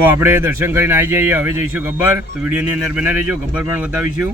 તો આપણે દર્શન કરીને આવી જઈએ, હવે જઈશું ગબ્બર. તો વિડીયોની અંદર બના રહેજો, ગબ્બર પણ બતાવીશું.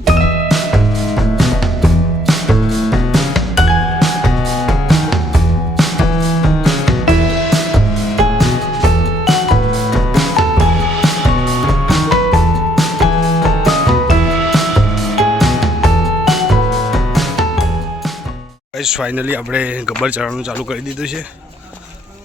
ફાઇનલી આપણે ગબ્બર ચડવાનું ચાલુ કરી દીધું છે.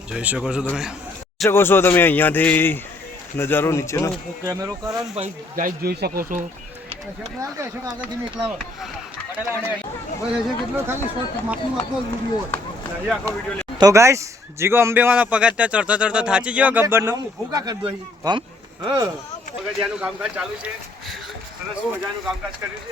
જોઈ શકો છો તમે. જોઈ શકો છો તમે અહીંયાથી નજારો નીચેનો. કેમેરો કરો ને ભાઈ જાય જોઈ શકો છો. તો ગાઈસ જીગો અંબેવાનો પગાર ત્યાં ચડતા ચડતા થાચી ગયો ગબ્બર નો ભૂકા કરી દો અહીં. હમ કામકાજ ચાલુ છે સરસ મજાનું કામકાજ કર્યું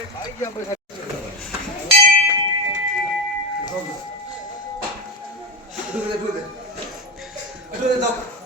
છે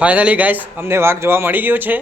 ફાઇનલી ગાઈસ અમને વાઘ જોવા મળી ગયો છે.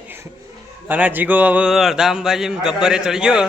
અને જીગો હવે અડધા અંબાજી ગબ્બરે ચડી ગયો.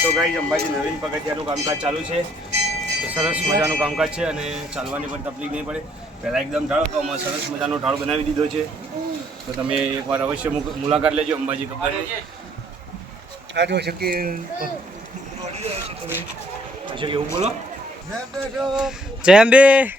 તો ગાઈ અંબાજી નવીન પગથિયાનું કામકાજ ચાલુ છે. સરસ મજાનું કામકાજ છે અને ચાલવાની પણ તકલીફ નહીં પડે. પહેલાં એકદમ ઢાળ, તો સરસ મજાનો ઢાળ બનાવી દીધો છે. તો તમે એકવાર અવશ્ય મુલાકાત લેજો અંબાજી કબ્બરની અચ્છા એવું બોલો? જેમ બે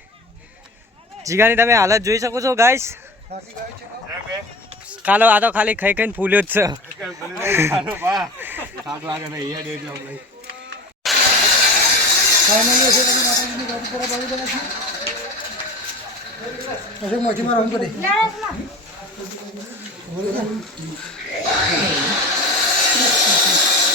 જીગાની તમે હાલત જોઈ શકો છો ગાઈસ કાલો આ તો ખાલી ખાઈ ખાઈને ફૂલ્યો જ છે. થાક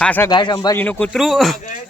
લાગે સર ગાય અંબાજીનું કૂતરું.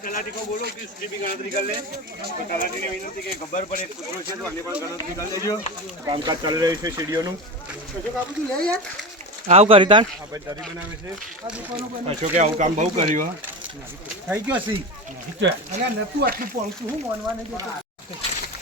તલાટી કો બોલો કે સ્લીપી ગણતરી કરી લે. તો તલાટીને વિનંતી કે ખબર પડે એક કૂતરો છે તો આની પણ ગણતરી કરી લેજો. કામકાજ ચાલી રહ્યું છે સીડીઓનું. આવું કર્યું તાન આપણે દરી બનાવે છે. પાછો કે આવું કામ બહુ કર્યું થઈ ગયો સી. નતું આટલું પહોંચતું. હું માનવા નહીં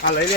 આ લઈ લે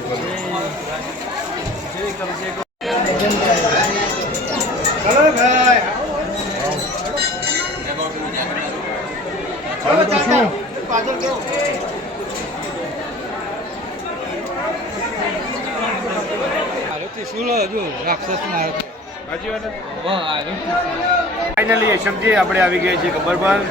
ફાઇનલી યશવજી આપણે આવી ગયા છીએ ખબર પર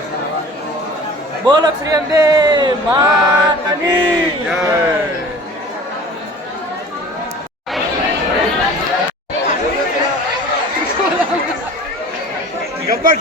બોલો શ્રી અંબે માતકી જય.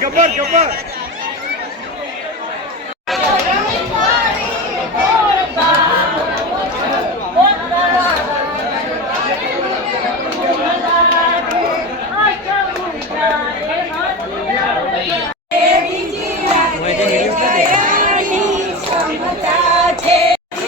ગબ્બર ગબ્બર ગબ્બર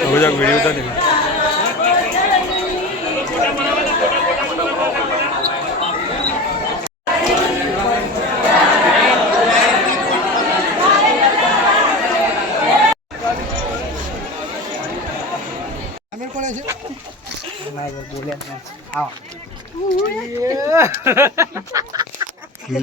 હવે જાક વીડિયો ઉતારી અમે કોણે છે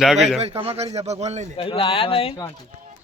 જાગે જા બસ કમા કરી જા ભગવાન લઈ લે. લાયા નહીં?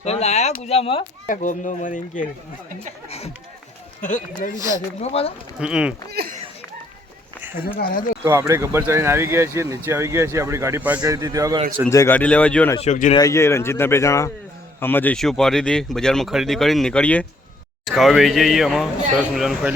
તો લાયા ગુજામાં? ગોમનો મને એમ કે. લઈ લીધા છે. નો પાછા. હમ. હજુ કાઢ્યા તો તો આપણે ગબ્બર ચાલીને આવી ગયા છીએ નીચે આવી ગયા છીએ આપણી ગાડી પાર્ક કરી હતી ત્યાં આગળ. સંજય ગાડી લેવા ગયો ને અશોકજીને આવી ગયા રણજીતના બે જણા. અમે જઈશું પારી બજારમાં ખરીદી કરીને નીકળીએ. ખાવા બેસી જઈએ અમે સરસ મજાનું ખાઈ